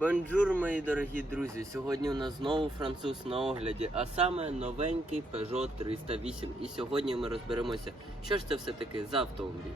Бонжур, мої дорогі друзі! Сьогодні у нас знову француз на огляді, а саме новенький Peugeot 308. І сьогодні ми розберемося, що ж це все таки за автомобіль.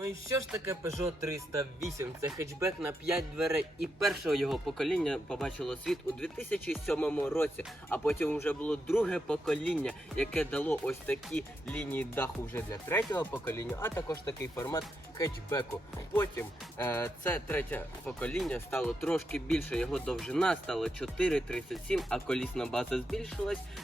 Ну і що ж таке Peugeot 308? Це хетчбек на 5 дверей і першого його покоління побачило світ у 2007 році, а потім вже було друге покоління, яке дало ось такі лінії даху вже для третього покоління, а також такий формат хетчбеку. Потім е, це третє покоління стало трошки більше, його довжина стала 4,37, а колісна база збільшилась,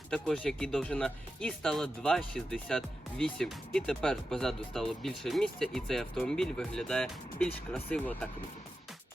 також як і довжина, і стало 2,68. І тепер позаду стало більше місця, і цей автомобіль виглядає більш красиво та круто.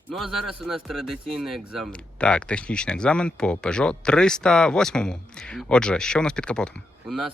Ну а зараз у нас традиційний екзамен. Так, технічний екзамен по Peugeot 308. Отже, що у нас під капотом? У нас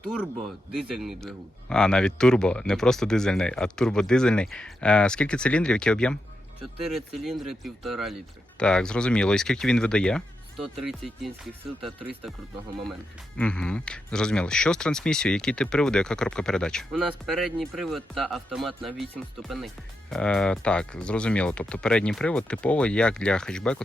турбо дизельний двигун. А, навіть турбо, не просто дизельний, а турбодизельний. Е, скільки циліндрів, який об'єм? 4 циліндри, 1,5 літри. Так, зрозуміло. І скільки він видає? 130 кінських сил та 300 крутного моменту. Угу. Зрозуміло. Що з трансмісією, який тип приводу, яка коробка передач? У нас передній привод та автомат на 8 ступеней. Е, так, зрозуміло. Тобто передній привод типово, як для хетчбеку,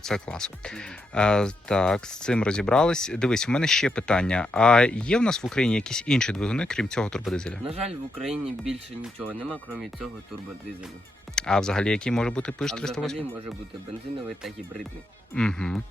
це класу. Е, так, з цим розібрались. Дивись, у мене ще питання. А є в нас в Україні якісь інші двигуни, крім цього турбодизеля? На жаль, в Україні більше нічого нема, крім цього турбодизелю. А взагалі, який може бути Peugeot А взагалі може бути бензиновий та гібридний. Угу.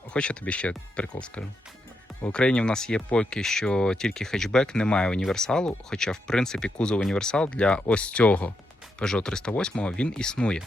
Хоч я тобі ще прикол скажу. В Україні в нас є поки що тільки хетчбек, немає універсалу. Хоча, в принципі, кузов універсал для ось цього Peugeot 308 він існує.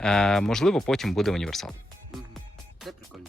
Е, можливо, потім буде універсал. Це прикольно.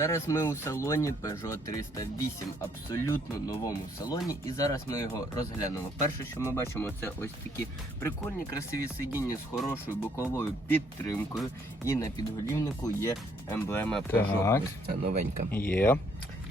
Зараз ми у салоні Peugeot 308, абсолютно новому салоні, і зараз ми його розглянемо. Перше, що ми бачимо, це ось такі прикольні красиві сидіння з хорошою боковою підтримкою. І на підголівнику є емблема Peugeot. Так. Ось ця новенька. Є.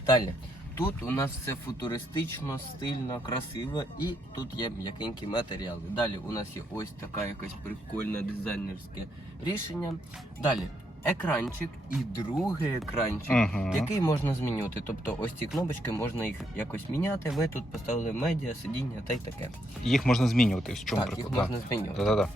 Далі. Тут у нас все футуристично, стильно, красиво, і тут є м'якенькі матеріали. Далі у нас є ось така якась прикольне дизайнерське рішення. Далі екранчик і другий екранчик, Угу. який можна змінювати. Тобто ось ці кнопочки можна їх якось міняти. Ми тут поставили медіа, сидіння та й таке. Їх можна змінювати. В чому так, їх прикол? можна змінювати. Да-да-да.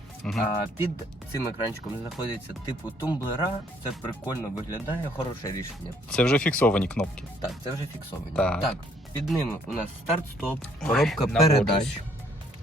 А під цим екранчиком знаходиться типу тумблера. Це прикольно виглядає, хороше рішення. Це вже фіксовані кнопки. Так, це вже фіксовані. Так. під ними у нас старт-стоп, коробка передач,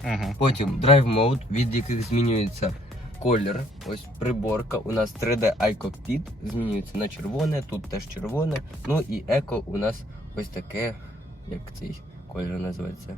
Угу. потім драйв мод, від яких змінюється колір. Ось приборка. У нас 3D iCockpit, змінюється на червоне, тут теж червоне. Ну і еко у нас ось таке, як цей колір називається.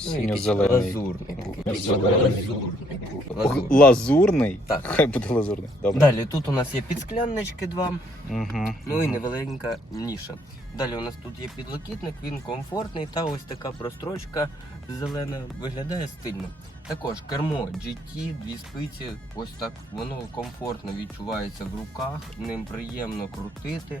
Ну, якийсь Синьо-зелений. Лазурний. Лазурний. Лазурний. Лазурний. Лазурний? Так. Хай буде лазурний. Добре. Далі тут у нас є підскляннички два. Угу. Ну і невеленька ніша. Далі у нас тут є підлокітник, він комфортний та ось така прострочка зелена виглядає стильно. Також кермо GT, дві спиці, ось так воно комфортно відчувається в руках, ним приємно крутити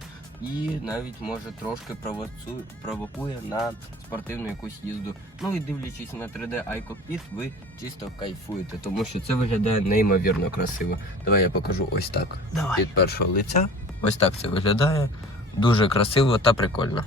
і навіть може трошки провоцу- провокує на спортивну якусь їзду. Ну і дивлячись на 3D iCockpit, ви чисто кайфуєте, тому що це виглядає неймовірно красиво. Давай я покажу ось так від першого лиця. Ось так це виглядає. Дуже красиво та прикольно.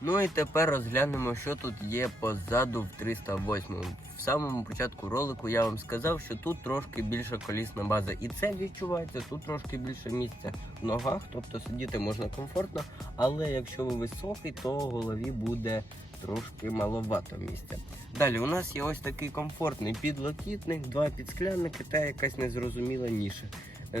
Ну і тепер розглянемо, що тут є позаду в 308. В самому початку ролику я вам сказав, що тут трошки більша колісна база. І це відчувається, тут трошки більше місця в ногах, тобто сидіти можна комфортно, але якщо ви високий, то голові буде трошки маловато місця. Далі у нас є ось такий комфортний підлокітник, два підсклянники та якась незрозуміла ніша. Е,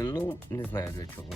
Ну, не знаю для чого.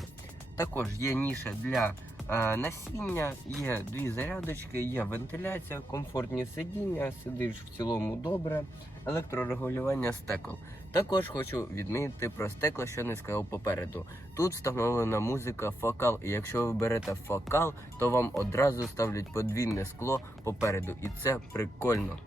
Також є ніша для е, насіння, є дві зарядочки, є вентиляція, комфортні сидіння, сидиш в цілому добре, електрорегулювання стекол. Також хочу відмітити про стекла, що не сказав попереду. Тут встановлена музика фокал, і якщо ви берете фокал, то вам одразу ставлять подвійне скло попереду, і це прикольно.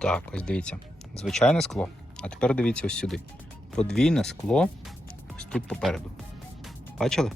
Так, ось дивіться. Звичайне скло. А тепер дивіться ось сюди. Подвійне скло ось тут попереду. Бачили?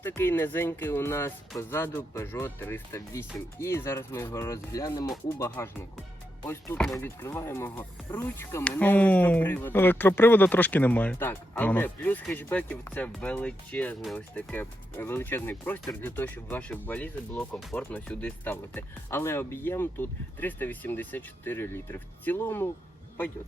Ось такий низенький у нас позаду Peugeot 308. І зараз ми його розглянемо у багажнику. ось тут ми відкриваємо його ручками на електроприводу. електроприводу трошки немає. Так, але Воно. плюс хетчбеків це величезне, ось таке величезний простір для того, щоб ваші валізи було комфортно сюди ставити. Але об'єм тут 384 літри. В цілому пойдет.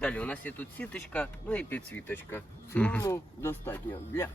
Далі у нас є тут сіточка, ну і підсвіточка. В цілому достатньо для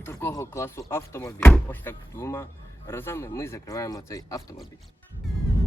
такого класу автомобілів. Ось так двома разами ми закриваємо цей автомобіль.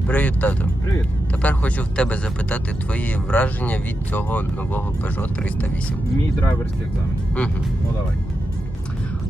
Привіт, тато. Привіт. Тепер хочу в тебе запитати твої враження від цього нового Peugeot 308. Мій драйверський екзамен. Угу. Ну давай.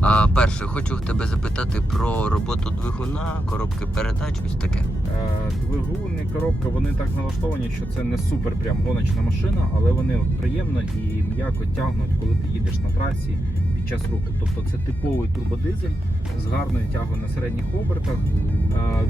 А перше, хочу в тебе запитати про роботу двигуна, коробки передач, ось таке. Е, Двигун і коробка вони так налаштовані, що це не супер прям гоночна машина, але вони от приємно і м'яко тягнуть, коли ти їдеш на трасі під час руху. Тобто це типовий турбодизель з гарною тягою на середніх обертах.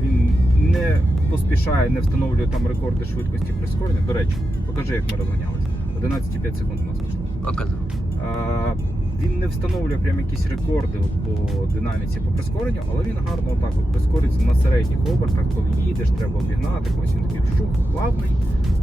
Він не поспішає, не встановлює там рекорди швидкості прискорення. До речі, покажи, як ми розганялися. 11,5 секунд у нас вийшло. Показав. Не встановлює прям якісь рекорди от по динаміці по прискоренню, але він гарно отак от прискорюється на середніх обертах, коли їдеш, треба обігнати, когось він такий шух, плавний,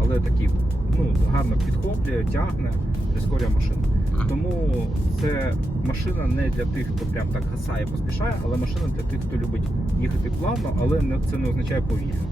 але такий ну, гарно підхоплює, тягне, прискорює машину. Тому це машина не для тих, хто прям так гасає, поспішає, але машина для тих, хто любить їхати плавно, але це не означає повільно.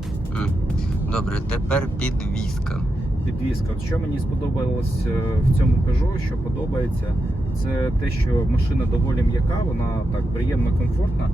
Добре, тепер підвізка. підвізка. Що мені сподобалось е, в цьому Peugeot, що подобається, це те, що машина доволі м'яка, вона так приємно комфортна.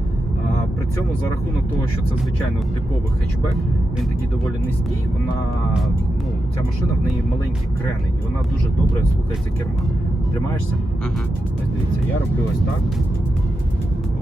А при цьому за рахунок того, що це звичайно типовий хетчбек, він такий доволі низький. Вона ну ця машина в неї маленькі крени, і вона дуже добре слухається керма. Тримаєшся? Угу. Ось дивіться, я роблю ось так.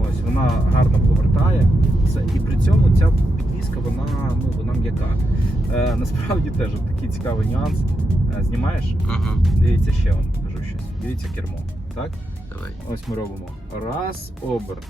Ось вона гарно повертає. Це, і при цьому ця підвіска вона, ну, вона м'яка. Е, насправді теж такий цікавий нюанс. Е, знімаєш? Угу. Дивіться ще вам покажу щось. Дивіться кермо. Так? Давай. Ось ми робимо. Раз оберт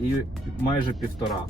і майже півтора.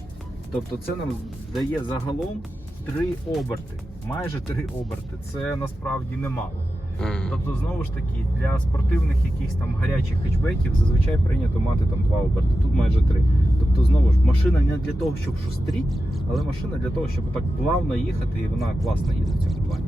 Тобто це нам дає загалом три оберти. Майже три оберти. Це насправді немало. Мгм. Тобто, знову ж таки, для спортивних якихось там гарячих хетчбеків зазвичай прийнято мати там два оберти, тут майже три. Тобто, знову ж, машина не для того, щоб шустріть, але машина для того, щоб так плавно їхати, і вона класно їде в цьому плані.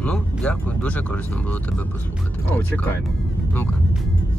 Ну, дякую, дуже корисно було тебе послухати. О, чекай, ну. Ну-ка,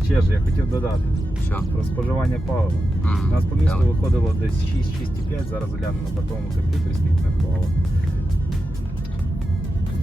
Ще ж я хотів додати що? про споживання палива. Мгм. У нас по місту Давай. виходило десь 6-6,5, зараз гляну на бортовому комп'ютері, скільки не ховало.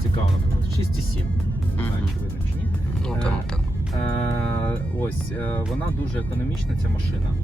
Цікаво, наприклад, 6,7. Не знаю, чи видно чи ні. Ну там Е, так. Е, ось е, вона дуже економічна, ця машина.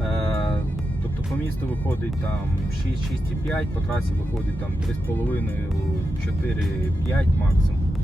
Е, тобто по місту виходить там 6-6,5, по трасі виходить там 3,5-4,5 максимум.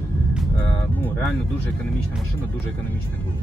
Е, ну, реально дуже економічна машина, дуже економічний двигун.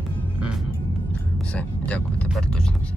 Все, дякую, тепер точно все.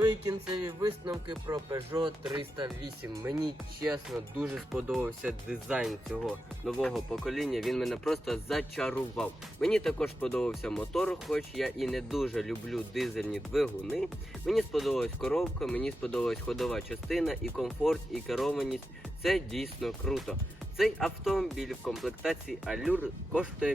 Ну і кінцеві висновки про Peugeot 308. Мені чесно дуже сподобався дизайн цього нового покоління. Він мене просто зачарував. Мені також сподобався мотор, хоч я і не дуже люблю дизельні двигуни. Мені сподобалась коробка, мені сподобалась ходова частина і комфорт, і керованість. Це дійсно круто. Цей автомобіль в комплектації Allure коштує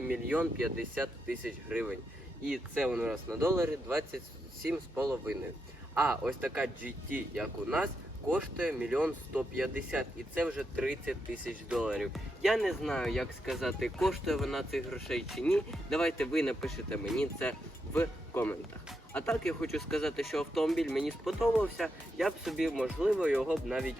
мільйон п'ятдесят тисяч гривень. І це у нас на доларі 27 з половиною. А ось така GT, як у нас, коштує мільйон 150 і це вже 30 тисяч доларів. Я не знаю, як сказати, коштує вона цих грошей чи ні. Давайте ви напишете мені це в коментах. А так я хочу сказати, що автомобіль мені сподобався. Я б собі, можливо, його б навіть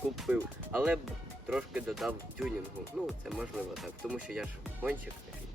купив, але б трошки додав тюнінгу. Ну, це можливо так, тому що я ж гонщик такий.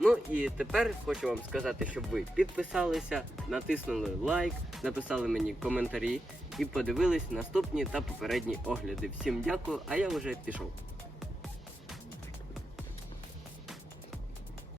Ну і тепер хочу вам сказати, щоб ви підписалися, натиснули лайк, написали мені коментарі і подивились наступні та попередні огляди. Всім дякую, а я вже пішов.